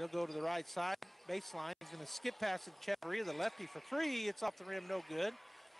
He'll go to the right side baseline. He's going to skip past the Chavarria, the lefty, for three. It's off the rim, no good.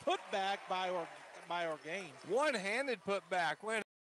Put back by or by Orgain. One-handed put back. Went